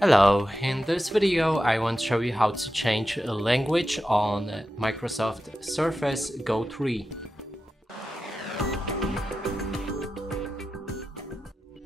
Hello, in this video I want to show you how to change a language on Microsoft Surface Go 3.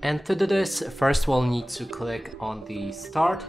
And to do this, first we'll need to click on the start,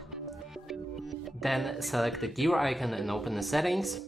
then select the gear icon and open the settings.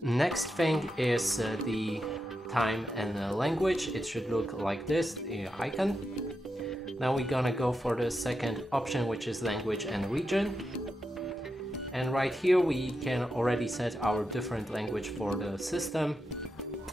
Next thing is uh, the time and language, it should look like this, the icon. Now we're gonna go for the second option, which is language and region. And right here we can already set our different language for the system.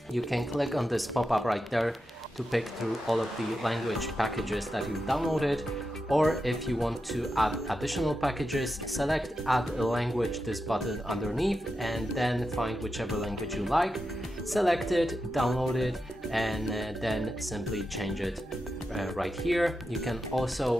You can click on this pop-up right there to pick through all of the language packages that you've downloaded or if you want to add additional packages, select add a language this button underneath and then find whichever language you like, select it, download it and uh, then simply change it uh, right here. You can also,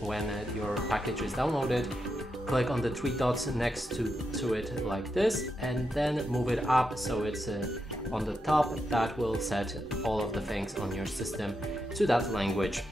when uh, your package is downloaded, click on the three dots next to, to it like this and then move it up so it's uh, on the top. That will set all of the things on your system to that language.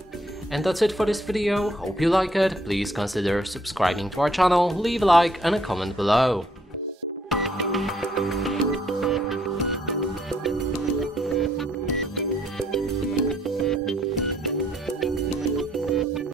And that's it for this video, hope you like it, please consider subscribing to our channel, leave a like and a comment below.